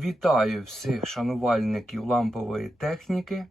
Вітаю всіх шанувальників лампової техніки.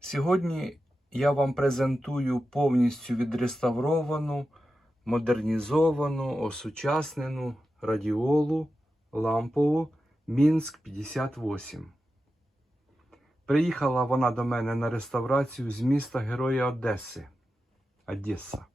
Сьогодні я вам презентую повністю відреставровану, модернізовану, осучаснену радіолу лампову Мінськ 58. Приїхала вона до мене на реставрацію з міста Героя Одеси. Одеса.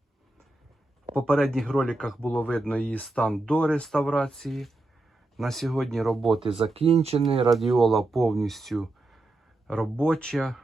В попередніх роликах було видно її стан до реставрації. На сьогодні роботи закінчені. Радіола повністю робоча.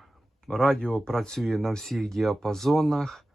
Радіо працює на всіх діапазонах.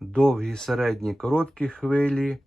Довгі, середні, короткі хвилі.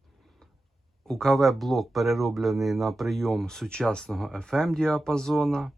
УКВ-блок перероблений на прийом сучасного FM діапазона.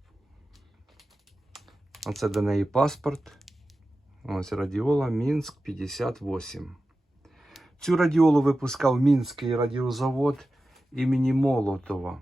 Оце до неї паспорт. Ось радіола Мінськ 58. Цю радіолу випускав Мінський радіозавод імені Молотова.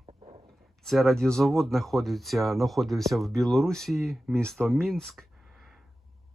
Це радіозавод знаходиться, знаходився в Білорусі, місто Мінськ.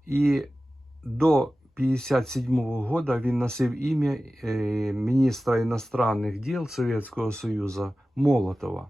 І до 57-го года він носив ім'я е, міністра іностранних діл Совєтського Союзу Молотова.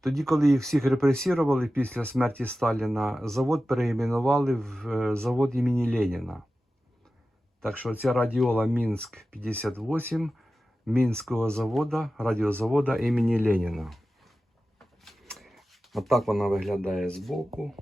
Тоді, коли їх всіх репресірували після смерті Сталіна, завод переіменували в е, завод імені Леніна. Так що ця радіола Мінськ 58 Мінського завода, радіозавода імені Леніна. Отак вона виглядає збоку.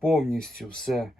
Повністю все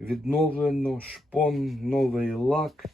відновлено, шпон, новий лак.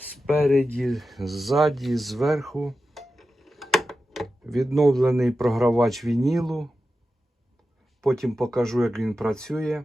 Спереді, ззаді, зверху. Відновлений програвач вінілу. Потім покажу, як він працює.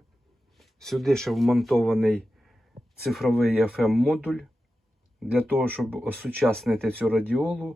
Сюди ще вмонтований цифровий FM-модуль для того, щоб осучаснити цю радіолу.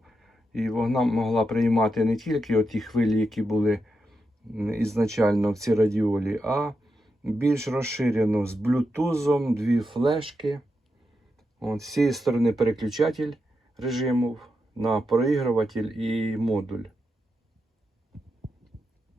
І вона могла приймати не тільки ті хвилі, які були ізначально в цій радіолі, а більш розширено з блютузом, дві флешки. От, з цієї сторони переключатель режимів на проігруватель і модуль.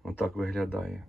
Отак виглядає.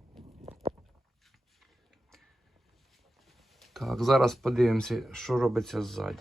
Так, зараз подивимося, що робиться ззаді.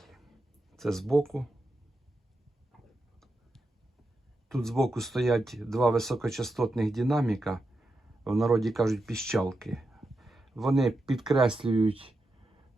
Це збоку. Тут збоку стоять два високочастотних динаміка, в народі кажуть піщалки. Вони підкреслюють,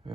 е,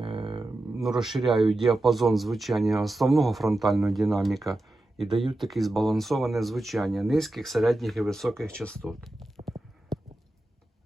ну, розширяють діапазон звучання основного фронтального динаміка і дають таке збалансоване звучання низьких, середніх і високих частот.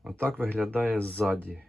Отак виглядає ззаді.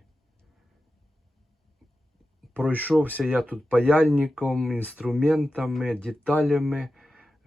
Пройшовся я тут паяльником, інструментами, деталями.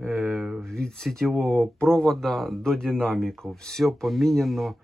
Е, від сітєвого провода до динаміку. Все поміняно,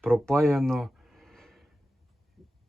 пропаяно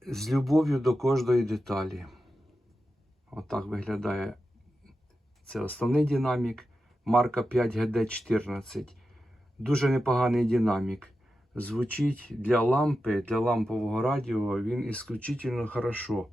з любов'ю до кожної деталі. Отак виглядає це основний динамік. Марка 5GD14. Дуже непоганий динамік. Звучить для лампи, для лампового радіо він ісключительно хорошо.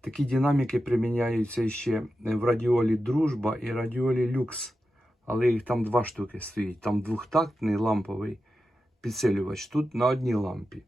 Такі динаміки приміняються ще в радіолі Дружба і радіолі Люкс але їх там два штуки стоїть. Там двохтактний ламповий підсилювач. Тут на одній лампі.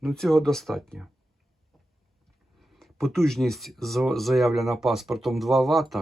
Ну, цього достатньо. Потужність заявлена паспортом 2 Вт.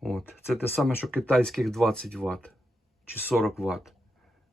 От. Це те саме, що китайських 20 Вт чи 40 Вт.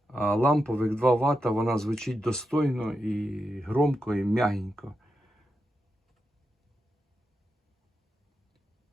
А лампових 2 Вт вона звучить достойно і громко, і м'ягенько.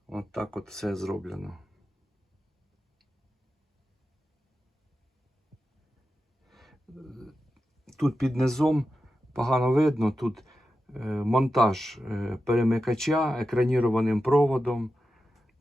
От так от все зроблено. Тут під низом погано видно, тут е, монтаж е, перемикача екранірованим проводом,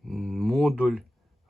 модуль,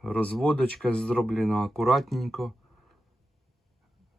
розводочка зроблена акуратненько,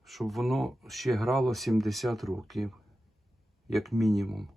щоб воно ще грало 70 років, як мінімум.